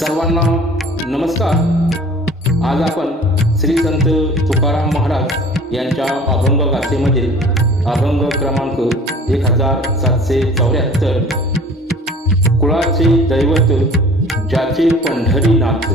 सर्वांना नमस्कार. आज आपण श्री संत तुकाराम महाराज यांच्या अभंग गाथेमधील अभंग क्रमांक एक हजार सातशे चौऱ्याहत्तर. कुळाचे दैवत ज्याचे पंढरी नाथ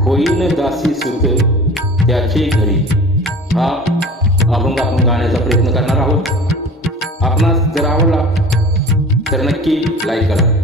होईन दासी सुत त्याचे घरी. हा अभंग आपण गाण्याचा प्रयत्न करणार आहोत. आपणास जर आवडला तर नक्की लाईक करा.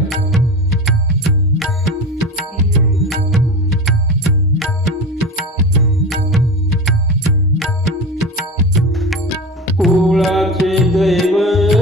कुळाचे दैवत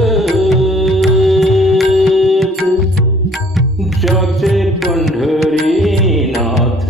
ज्याचे पंढरीनाथ।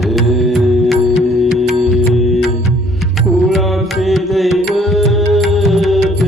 कुळाचे दैवत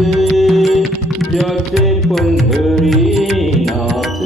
ज्याचे पंढरीनाथ।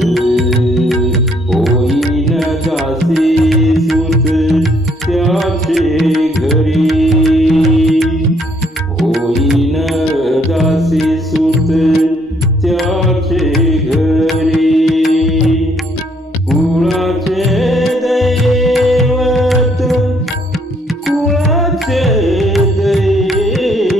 होईन दासी सुत त्याचे घरी।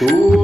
Tschüss.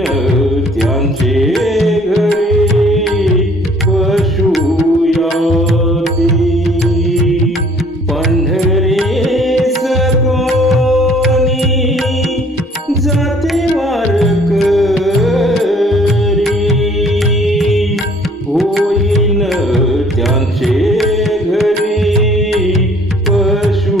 त्यांचे घरी पशुयाती.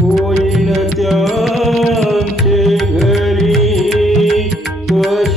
होईन त्यांचे घरी पशु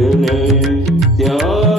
தியாகத்திலே தியாக